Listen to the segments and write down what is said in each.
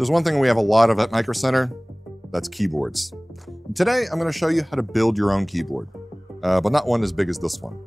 There's one thing we have a lot of at Micro Center, that's keyboards. Today, I'm gonna show you how to build your own keyboard, uh, but not one as big as this one.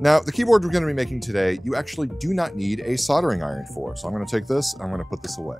Now, the keyboard we're gonna be making today, you actually do not need a soldering iron for. So I'm gonna take this, and I'm gonna put this away.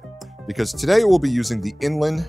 Because today we'll be using the Inland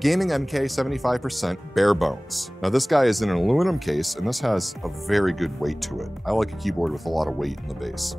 Gaming MK 75% bare bones. Now this guy is in an aluminum case and this has a very good weight to it. I like a keyboard with a lot of weight in the base.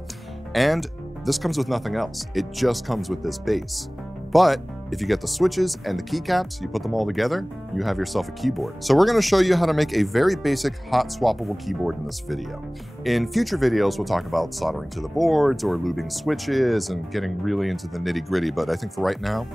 And this comes with nothing else. It just comes with this base. But if you get the switches and the keycaps, you put them all together, you have yourself a keyboard. So we're gonna show you how to make a very basic hot swappable keyboard in this video. In future videos, we'll talk about soldering to the boards or lubing switches and getting really into the nitty gritty. But I think for right now,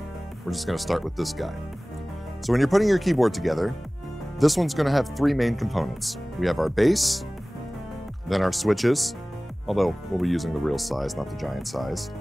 we're just gonna start with this guy. So when you're putting your keyboard together, this one's gonna have three main components. We have our base, then our switches, although we'll be using the real size, not the giant size.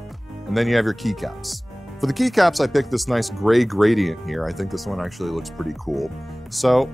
And then you have your keycaps. For the keycaps, I picked this nice gray gradient here. I think this one actually looks pretty cool. So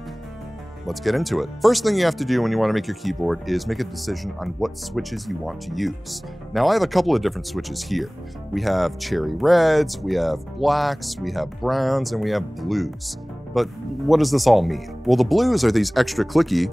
let's get into it. First thing you have to do when you want to make your keyboard is make a decision on what switches you want to use. Now I have a couple of different switches here. We have cherry reds, we have blacks, we have browns, and we have blues. But what does this all mean? Well, the blues are these extra clicky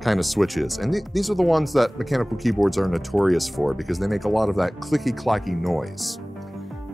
kind of switches. And th these are the ones that mechanical keyboards are notorious for because they make a lot of that clicky clacky noise.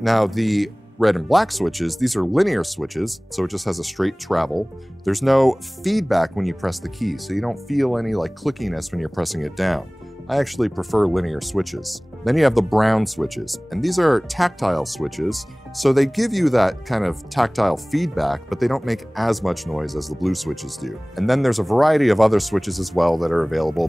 Now the red and black switches, these are linear switches, so it just has a straight travel. There's no feedback when you press the key, so you don't feel any like clickiness when you're pressing it down. I actually prefer linear switches. Then you have the brown switches, and these are tactile switches, so they give you that kind of tactile feedback, but they don't make as much noise as the blue switches do. And then there's a variety of other switches as well that are available,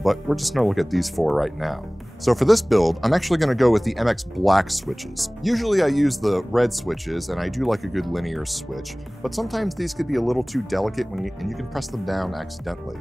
but we're just gonna look at these four right now. So for this build, I'm actually gonna go with the MX Black switches. Usually I use the red switches, and I do like a good linear switch, but sometimes these could be a little too delicate when you, and you can press them down accidentally.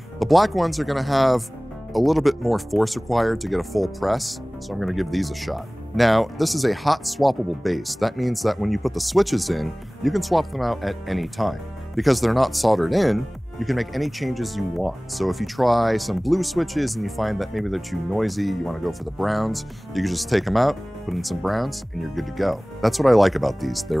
The black ones are gonna have a little bit more force required to get a full press, so I'm gonna give these a shot. Now, this is a hot swappable base. That means that when you put the switches in, you can swap them out at any time. Because they're not soldered in, you can make any changes you want. So if you try some blue switches and you find that maybe they're too noisy, you want to go for the browns, you can just take them out, put in some browns, and you're good to go. That's what I like about these. They're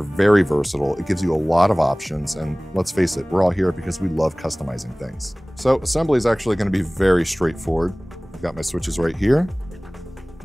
very versatile. It gives you a lot of options. And let's face it, we're all here because we love customizing things. So assembly is actually going to be very straightforward. I've got my switches right here.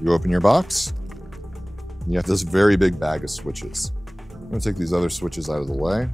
You open your box, and you have this very big bag of switches. I'm to take these other switches out of the way.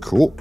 Cool.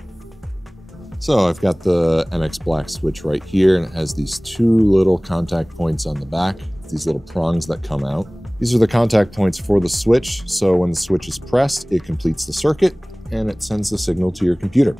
So I've got the MX Black switch right here and it has these two little contact points on the back, these little prongs that come out. These are the contact points for the switch. So when the switch is pressed, it completes the circuit and it sends the signal to your computer.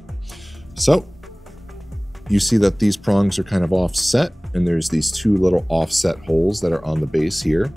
So you see that these prongs are kind of offset and there's these two little offset holes that are on the base here.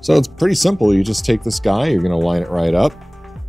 So it's pretty simple. You just take this guy, you're gonna line it right up,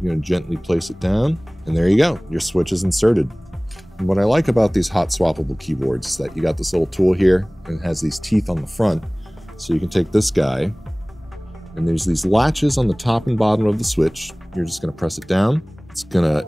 you're gonna gently place it down, and there you go, your switch is inserted. And what I like about these hot swappable keyboards is that you got this little tool here and it has these teeth on the front. So you can take this guy and there's these latches on the top and bottom of the switch. You're just gonna press it down. It's gonna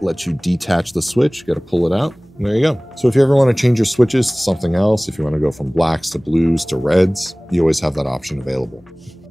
let you detach the switch. You gotta pull it out. There you go. So if you ever wanna change your switches to something else, if you wanna go from blacks to blues to reds, you always have that option available.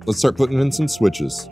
Let's start putting in some switches.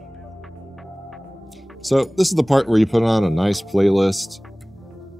So this is the part where you put on a nice playlist,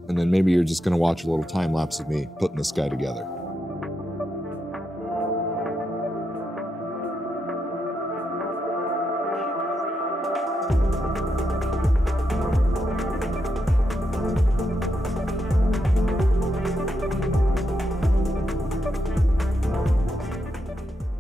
and then maybe you're just gonna watch a little time lapse of me putting this guy together.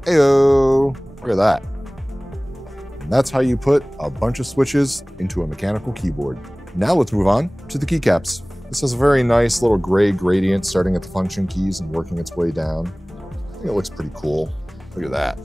Heyo, look at that. And that's how you put a bunch of switches into a mechanical keyboard. Now let's move on to the keycaps. This has a very nice little gray gradient starting at the function keys and working its way down. I think it looks pretty cool. Look at that.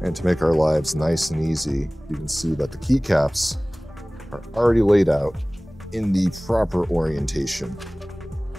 And to make our lives nice and easy, you can see that the keycaps are already laid out in the proper orientation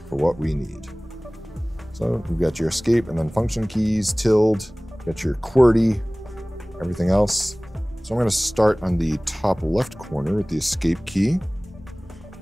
for what we need. So you've got your escape and then function keys, tilde, got your QWERTY, everything else. So I'm going to start on the top left corner with the escape key.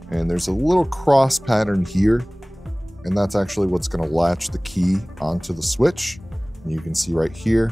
And there's a little cross pattern here. And that's actually what's going to latch the key onto the switch. And you can see right here,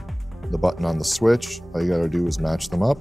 the button on the switch. All you gotta do is match them up.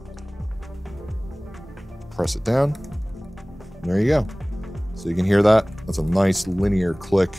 Press it down. And there you go. So you can hear that. That's a nice linear click.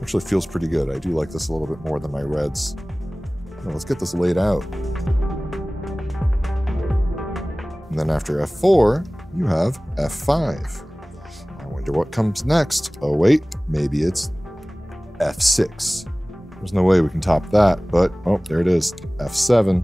Actually feels pretty good. I do like this a little bit more than my reds. Now let's get this laid out. And then after F4, you have F5. I wonder what comes next. Oh wait, maybe it's F6. There's no way we can top that, but oh, there it is. F7.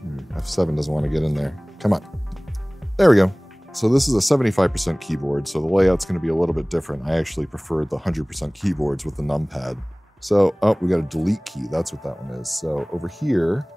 Hmm, F7 doesn't want to get in there. Come on. There we go. So this is a 75% keyboard, so the layout's going to be a little bit different. I actually prefer the 100% keyboards with the numpad. So, oh, we got a delete key. That's what that one is. So over here,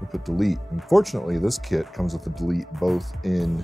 we put delete. Unfortunately, this kit comes with a delete both in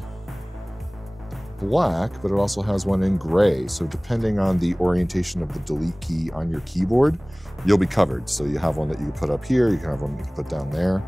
black, but it also has one in gray. So depending on the orientation of the delete key on your keyboard, you'll be covered. So you have one that you can put up here, you can have one you can put down there.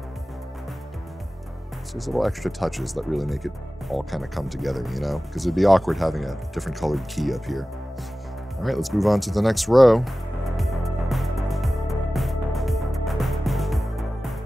So there's little extra touches that really make it all kind of come together, you know, because it'd be awkward having a different colored key up here. All right, let's move on to the next row.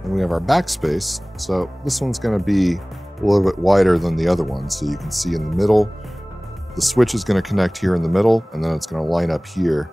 And we have our backspace. So this one's going to be a little bit wider than the other one. So you can see in the middle, the switch is going to connect here in the middle, and then it's going to line up here.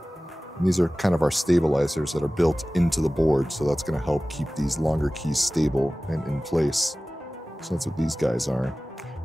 And these are kind of our stabilizers that are built into the board. So that's going to help keep these longer keys stable and in place. So that's what these guys are.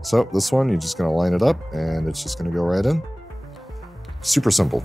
So this one, you're just going to line it up and it's just going to go right in. Super simple.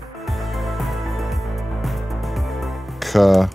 Kawati.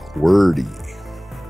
QWERTY.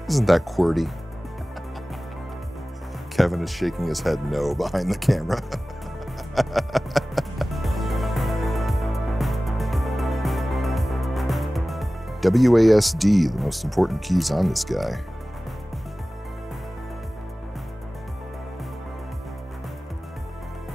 Isn't that QWERTY? Kevin is shaking his head no behind the camera. WASD, the most important keys on this guy.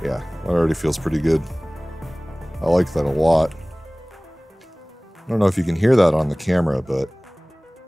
Yeah, that already feels pretty good. I like that a lot. I don't know if you can hear that on the camera, but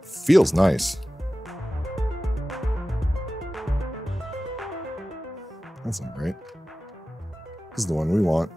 feels nice. That's not right. This is the one we want.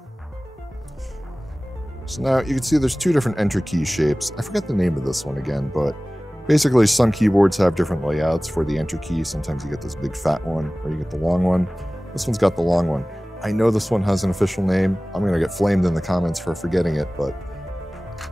So now you can see there's two different enter key shapes. I forget the name of this one again, but basically some keyboards have different layouts for the enter key. Sometimes you get this big fat one or you get the long one. This one's got the long one. I know this one has an official name. I'm going to get flamed in the comments for forgetting it, but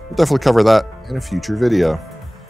we'll definitely cover that in a future video.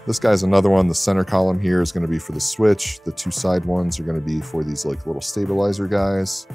This guy's another one. The center column here is going to be for the switch. The two side ones are going to be for these like little stabilizer guys.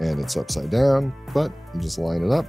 And it's upside down, but you just line it up.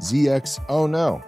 ZX, oh no.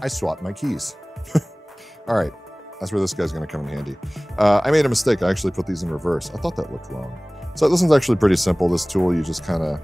I swapped my keys. All right, that's where this guy's gonna come in handy. Uh, I made a mistake. I actually put these in reverse. I thought that looked wrong. So this one's actually pretty simple. This tool, you just kind of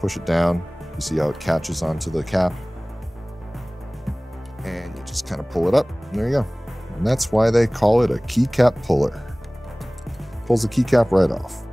push it down. You see how it catches onto the cap. And you just kind of pull it up. There you go. And that's why they call it a keycap puller. Pulls the keycap right off.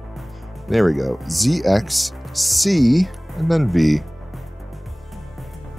There we go. ZX, C, and then V.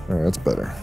All right, that's better.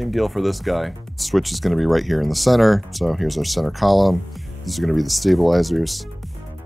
Same deal for this guy. Switch is going to be right here in the center. So here's our center column. These are going to be the stabilizers.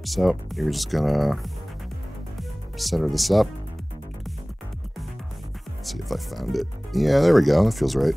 So you're just going to center this up. Let's see if I found it. Yeah, there we go. That feels right.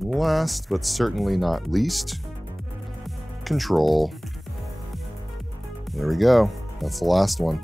Last but certainly not least, control. There we go. That's the last one.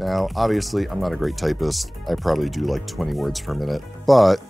Now, obviously, I'm not a great typist. I probably do like 20 words per minute, but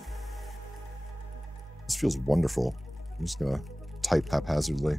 this feels wonderful. I'm just gonna type haphazardly.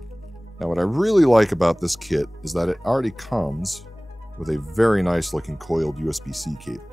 Now, what I really like about this kit is that it already comes with a very nice looking coiled USB-C cable.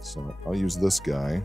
So I'll use this guy.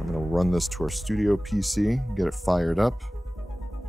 I'm gonna run this to our studio PC, get it fired up.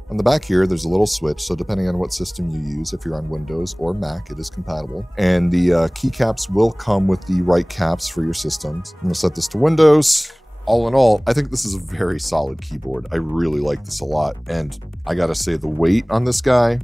On the back here, there's a little switch, so depending on what system you use, if you're on Windows or Mac, it is compatible. And the uh, keycaps will come with the right caps for your systems. I'm gonna set this to Windows, all in all, I think this is a very solid keyboard. I really like this a lot. And I gotta say, the weight on this guy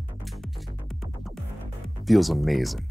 feels amazing.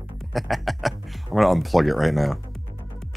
I'm gonna unplug it right now.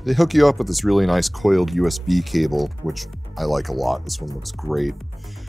They hook you up with this really nice coiled USB cable, which I like a lot. This one looks great.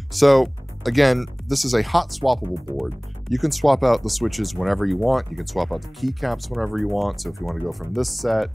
So again, this is a hot swappable board. You can swap out the switches whenever you want. You can swap out the keycaps whenever you want. So if you want to go from this set,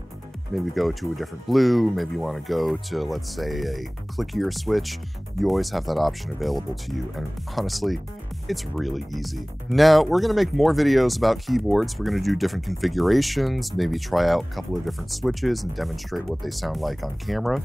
maybe go to a different blue, maybe you want to go to, let's say, a clickier switch, you always have that option available to you. And honestly, it's really easy. Now, we're gonna make more videos about keyboards. We're gonna do different configurations, maybe try out a couple of different switches and demonstrate what they sound like on camera.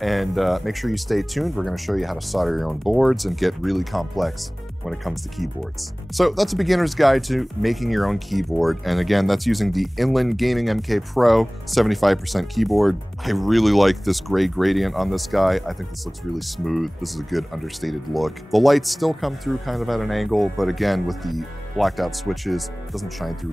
And uh, make sure you stay tuned. We're gonna show you how to solder your own boards and get really complex when it comes to keyboards. So that's a beginner's guide to making your own keyboard. And again, that's using the Inland Gaming MK Pro 75% keyboard. I really like this gray gradient on this guy. I think this looks really smooth. This is a good understated look. The lights still come through kind of at an angle, but again, with the blacked out switches, it doesn't shine through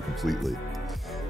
completely.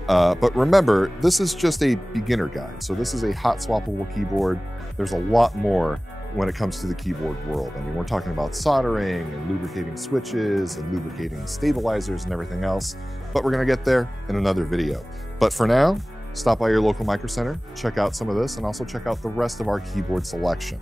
Uh, but remember, this is just a beginner guide. So this is a hot swappable keyboard. There's a lot more when it comes to the keyboard world. I mean, we're talking about soldering and lubricating switches and lubricating stabilizers and everything else, but we're gonna get there in another video. But for now, stop by your local Micro Center, check out some of this, and also check out the rest of our keyboard selection.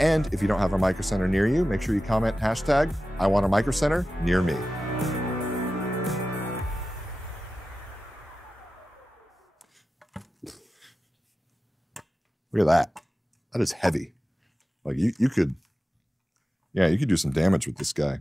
And if you don't have a Micro Center near you, make sure you comment hashtag I want a Micro Center near me. Look at that. That is heavy. Like you, you could, yeah, you could do some damage with this guy.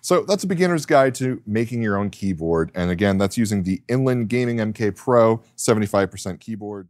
So that's a beginner's guide to making your own keyboard. And again, that's using the Inland Gaming MK Pro 75% keyboard.